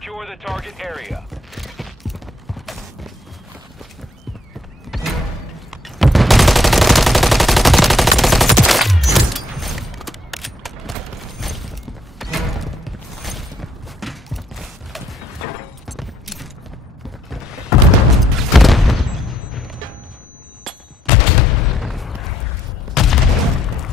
Secure the target area.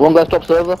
One guy top server.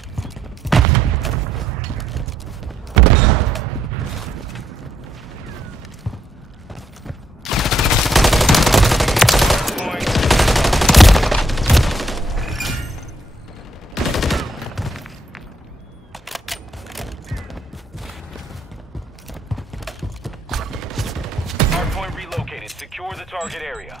Target area.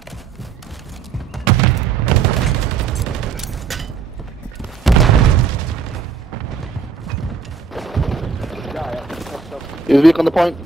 He's weak on the point.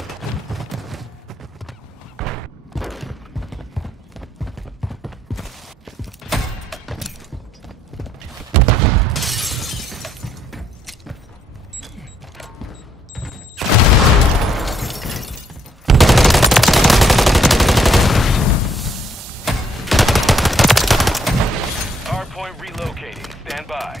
Hardpoint relocating. Stand by.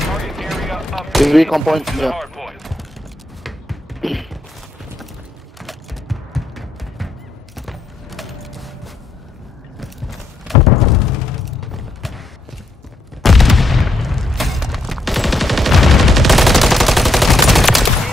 Target area up. He's weak on point. To the Yeah. hardpoint.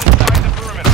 Inside the perimeter.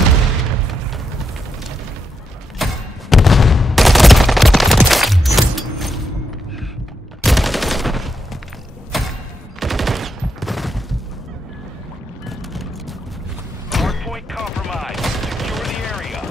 Hardpoint compromised. Secure the area.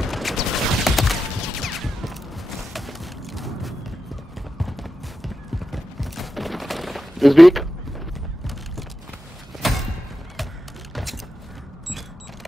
He's weak.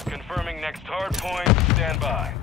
Confirming next hardpoint. Stand by.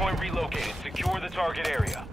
Hardpoint relocated. Secure the target area.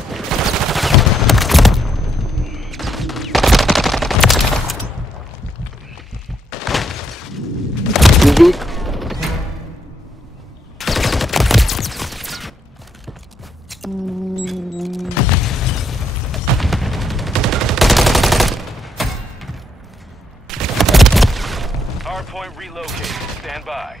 Hardpoint relocated. Stand by.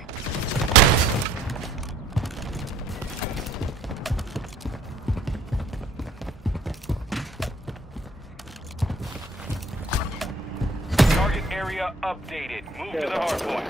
Target area updated. Move to the hardpoint.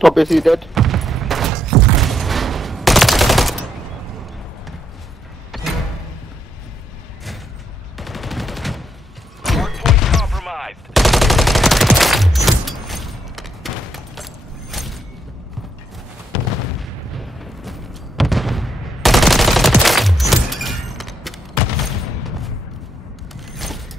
Top AC dead.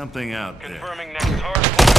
something out there. Confirming next Hardpoint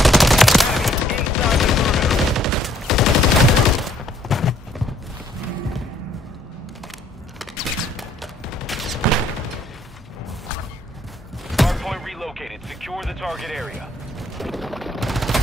target area.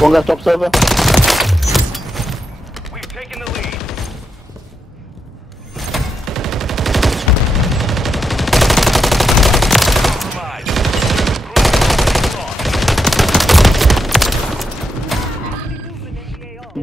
One left top server. We've taken the lead.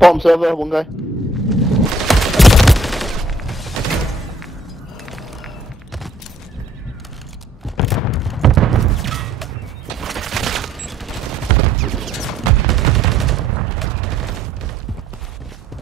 Bottom server, one guy.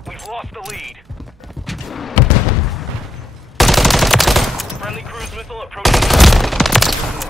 We've lost the lead. Friendly cruise missile approaching.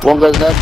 One guy's next.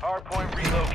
Hardpoint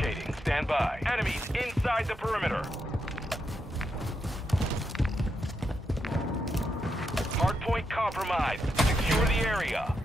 relocating. Stand by. Enemies inside the perimeter. Hardpoint compromised. Secure the area.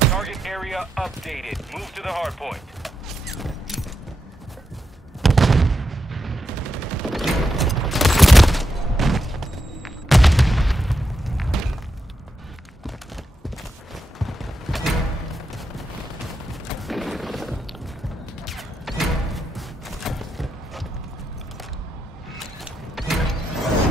Target area updated. Move to the hardpoint.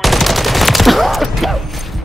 The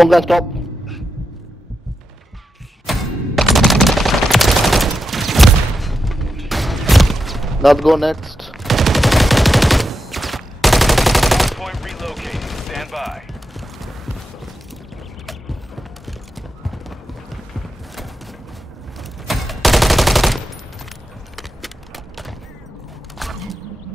One guy's top. Let's go next. hardpoint relocated. Stand by.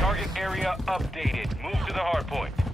Target area updated. Move to the hardpoint. Okay,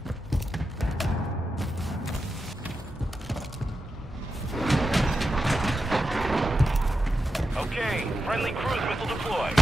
friendly cruise missile deployed.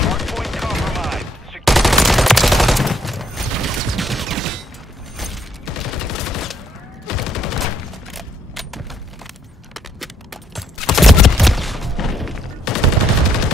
Hardpoint compromised. Secure.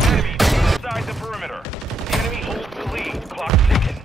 Enemy inside the perimeter. The enemy holds the lead. Clock ticking.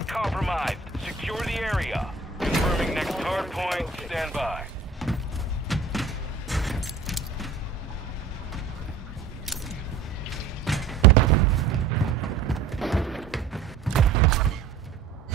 Hardpoint compromised. Secure the area. Confirming next hard point. Stand by.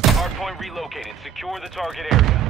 Hardpoint relocated. Secure the target area.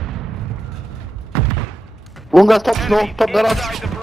One guy's top snow, Enemy top garage.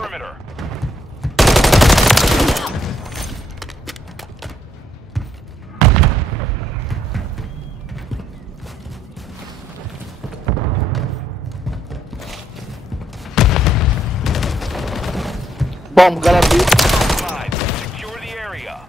Bomb B. Compromised. Secure the area.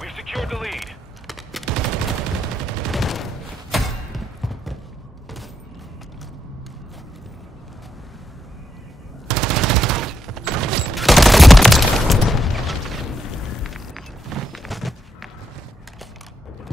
We've secured the lead.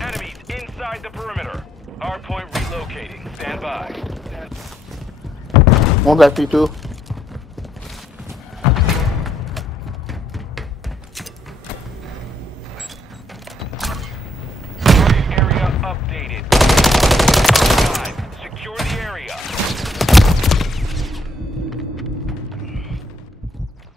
Enemies inside the perimeter. Hardpoint relocating. Stand by. One guy P2.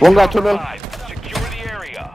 One guy tunnel. Secure the area.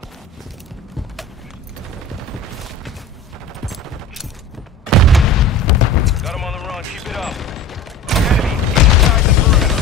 Got him on the run. Keep it up. Enemy inside the perimeter.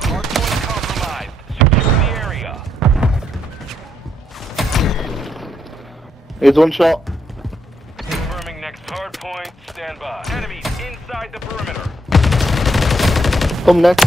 Hardpoint compromised. Secure the area. He's one shot. Come next.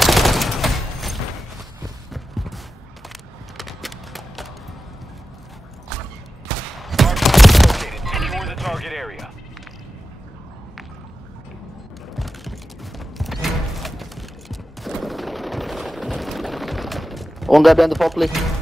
One guy behind the forklift.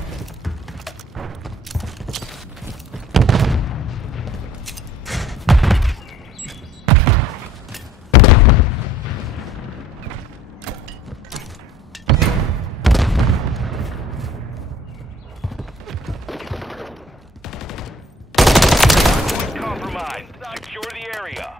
Area.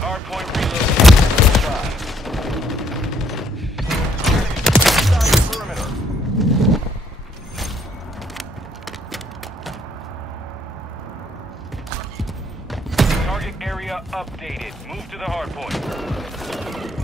Hardpoint relocated. Inside the perimeter. Target Area updated. Move to the hardpoint.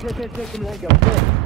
Take, take, take him, Hank.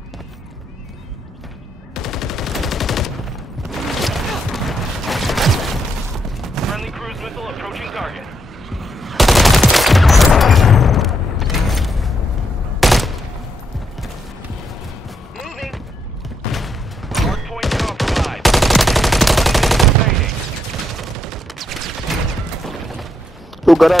Garage.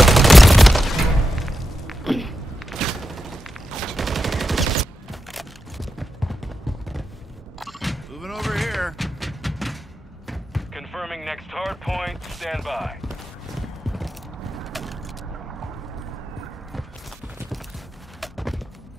Moving over here. Confirming next hardpoint. Stand by.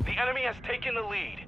The enemy has taken the lead.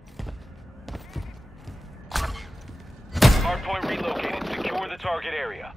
Hardpoint relocated. Secure the target area.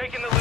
We've the lead.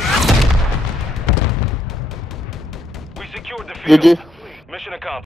We secured the field. GG. Mission accomplished.